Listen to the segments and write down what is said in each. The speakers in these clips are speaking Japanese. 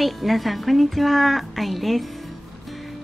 はい、皆さんこんにちは、あいです。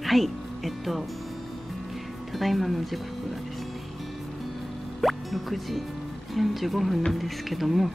はい、えっと、ただいまの時刻がですね、6時45分なんですけども、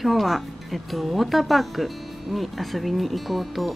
今日は、えっと、ウォーターパークに遊びに行こうと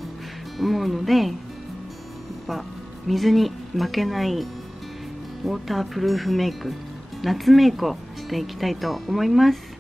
思うので、やっぱ水に負けないウォータープルーフメイク、夏メイクをしていきたいと思います。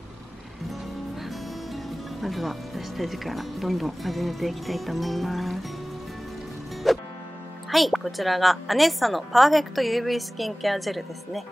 まずは下地からどんどん始めていきたいと思います。はいこちらがアネッサのパーフェクト UV スキンケアジェルですね。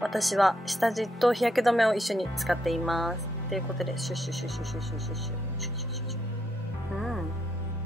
私は下地と日焼け止めを一緒に使っています。ということでシュッシュシュッシュシュッシュシュッシュッシュッシュうん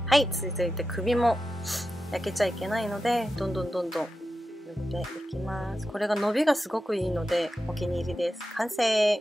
はい続いて首も焼けちゃいけないのでどんどんどんどん塗っていきますこれが伸びがすごくいいのでお気に入りです完成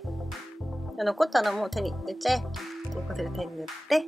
残ったのも手に塗っちゃえということで手に塗って、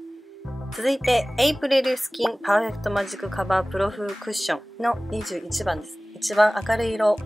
続いて、エイプリルスキンパーフェクトマジックカバープロフクッションの21番です。一番明るい色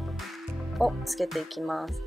をつけていきます。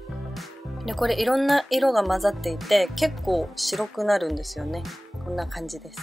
で、これいろんな色が混ざっていて、結構白くなるんですよね。こんな感じです。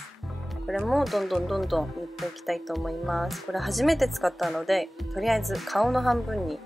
これもどんどんどんどん塗っていきたいと思います。これ初めて使ったので、とりあえず顔の半分に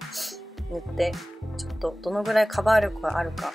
塗って、ちょっとどのぐらいカバー力があるか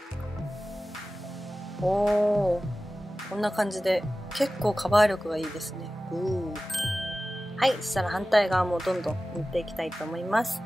おー。こんな感じで結構カバー力がいいですね。はいそしたら反対側もどんどん塗っていきたいと思います。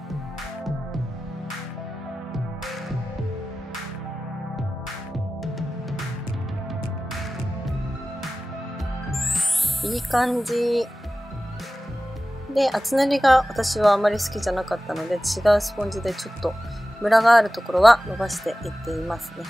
いい感じ。で厚塗りが私はあまり好きじゃなかったので違うスポンジでちょっとムラがあるところは伸ばしていっていますね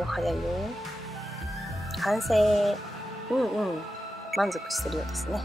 お、早いよ。完成。うんうん。満足してるようですね。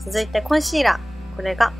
続いて、コンシーラー。これが、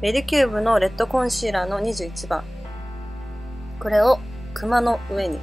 メディキューブのレッドコンシーラーの21番。これを、クマの上に、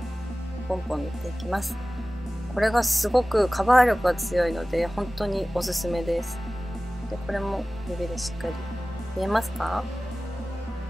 ポンポン塗っていきます。これがすごくカバー力が強いので、本当におすすめです。で、これも指でしっかり見えますか？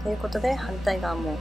ということで、反対側も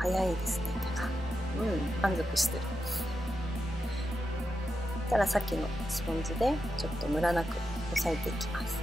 早いですね。手がうん満足してる。たらさっきのスポンジでちょっとムラなく押さえていきます。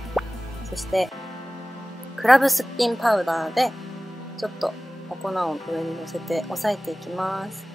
そしてクラブスピンパウダーでちょっとお粉を上に乗せて押さえていきます。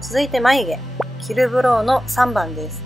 続いて眉毛。キルブローの3番です。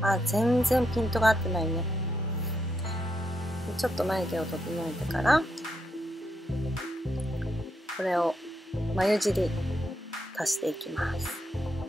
あ全然ピントが合ってないね。ちょっと眉毛を整えてからこれを眉尻足していきます。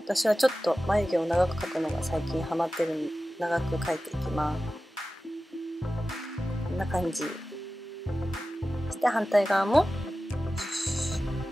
私はちょっと眉毛を長く描くのが最近ハマってるんで長く描いていきます。こんな感じ。そして反対側も。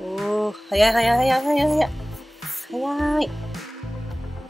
おー早い早い早い早い早い。早い。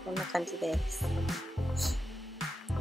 こんな感じです。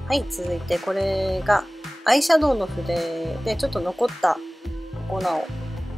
はい続いてこれがアイシャドウの筆でちょっと残った粉を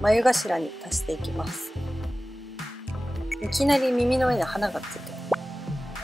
眉頭に足していきます。いきなり耳の上に花がついて。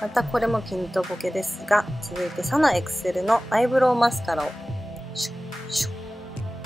またこれもピントボケですが続いてサナエクセルのアイブロウマスカラをシュッシュッ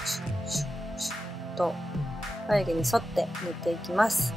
シュッシュッシュッと眉毛に沿って塗っていきます。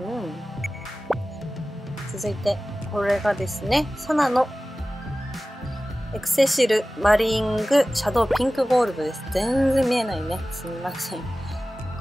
うん。続いてこれがですねサナのエクセシルマリングシャドウピンクゴールドです。全然見えないね。すみません。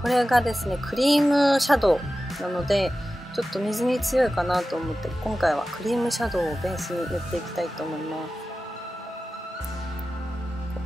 これがですね、クリームシャドウなので、ちょっと水に強いかなと思って、今回はクリームシャドウをベースに塗っていきたいと思いま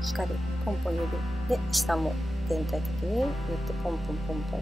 す。光、ポンポン指で、下も全体的に塗ってポンポンポンポン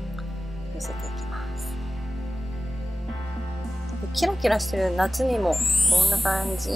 乗せていきます。キラキラしてる夏にもこんな感じ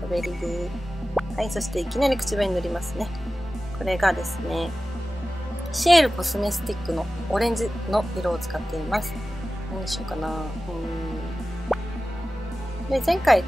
チョベリグはい、そしていきなり口紅塗りますね。これがですね、シエルコスメスティックのオレンジの色を使っています。何しようかなうん。で、前回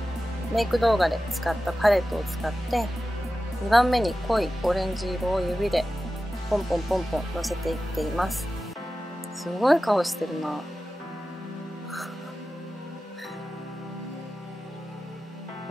メイク動画で使ったパレットを使って、2番目に濃いオレンジ色を指でポンポンポンポン乗せていっています。すごい顔してるな。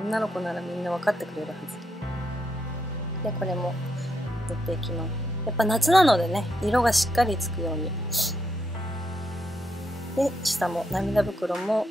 女の子ならみんな分かってくれるはず。で、これも塗っていきます。やっぱ夏なのでね、色がしっかりつくように。で下も涙袋も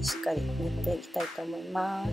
しっかり塗っていきたいと思います。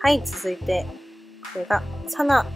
はい続いてこれがサナ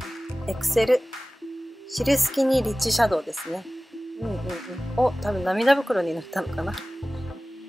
エクセルシルスキニリッチシャドウですね。うんうんうん。お多分涙袋に塗ったのかな。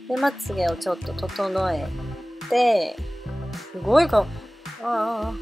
でまつげをちょっと整えすごい顔ああ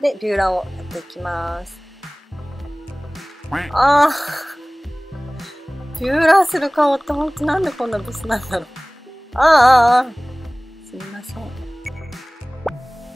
でビューラーをやっていきます。ああビューラーする顔って本当なんでこんなブスなんだろう。ああああすみません。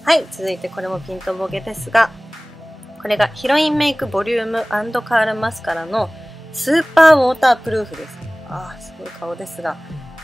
はい続いてこれもピントボケですがこれがヒロインメイクボリュームカールマスカラのスーパーウォータープルーフです。ああすごい顔ですが。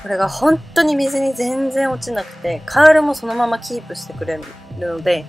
これが本当に水に全然落ちなくて、カールもそのままキープしてくれるので、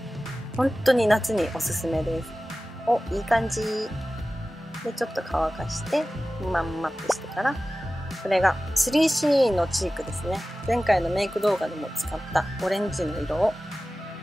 本当に夏におすすめです。お、いい感じ。で、ちょっと乾かして、まんまってしてから、これが 3C のチークですね。前回のメイク動画でも使ったオレンジの色を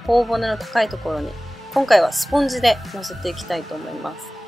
頬骨の高いところに、今回はスポンジでのせていきたいと思います。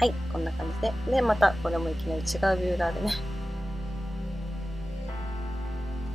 はい、こんな感じで。で、またこれもいきなり違うビューラーでね。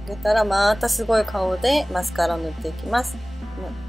入れたらまたすごい顔でマスカラ塗っていきます。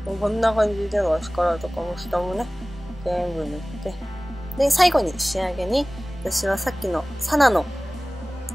こんな感じでマスカラとかも下もね、全部塗って。で、最後に仕上げに、私はさっきのサナの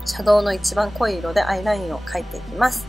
シャドウの一番濃い色でアイラインを描いていきます。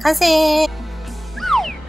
完成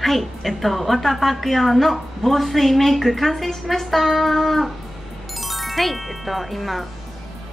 はい、えっと、ウォーターパーク用の防水メイク完成しました。はいえっと今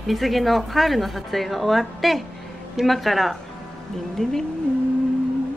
水着のハールの撮影が終わって今からリンリンリン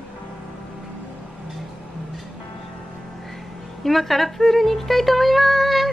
今からプールに行きたいと思いま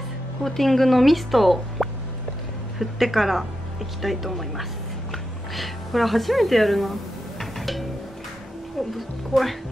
す。コーティングのミストを振ってから行きたいと思います。これ初めてやるな。怖い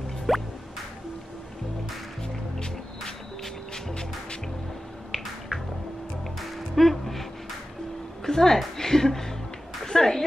臭い。臭い。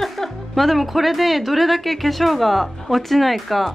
まあでもこれでどれだけ化粧が落ちないか。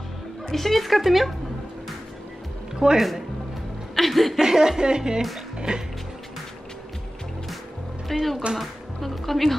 一緒に使ってみよう。怖いよね。大丈夫かな？なんか髪が。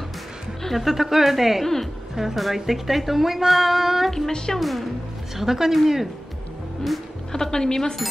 やったところで、うん、そろそろ行ってきたいと思います。行きましょう。裸に見えるうん？裸に見えますね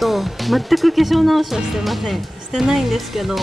ど全く化粧直しはしてません。してないんですけど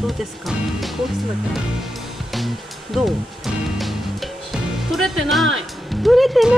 どうですか？高質だから。どう？取れてない。取れてな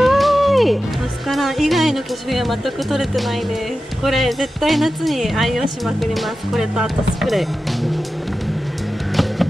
い！マスカラ以外の化粧品は全く取れてないですこれ絶対夏に愛用しまくります。これとあとスプレー。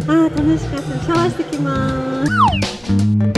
あー楽しかった。シャワーしてきます